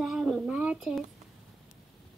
also have a math test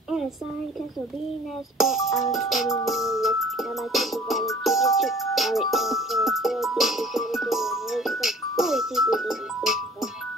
and a sign test for being a spec. I'm studying more like now my teacher got a chicken chip. All it comes from four bitches gotta do it. It's like four people do this.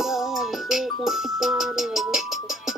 So I have a sit down in the room.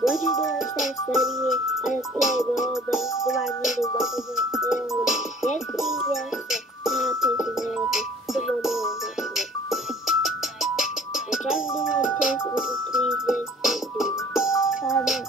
What you doing? Stay studying. I just play but do I need to with it? Yes, please, yes. sir. Now. I'm trying to do my test. Would you please do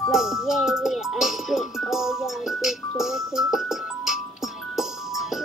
like, yeah, we are expert. All y'all speak miracles.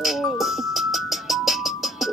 Yay.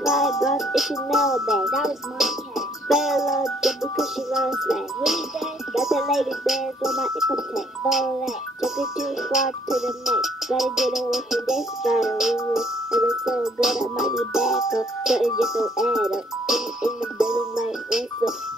Five bucks if you know bag. That was my cat. Bella dip because she loves smack. Winnie day, got that lady bands on my income tax. All that. Took it too far to the max. Gotta get on with your day, gotta win it. And it's so good, I might need backup. So it just don't add up. In, in the middle,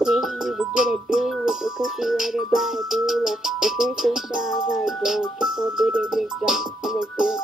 my. Can you even get a deal with she right her by a doula. The first thing shy, like, go. Keep on breathing this drum. And good control.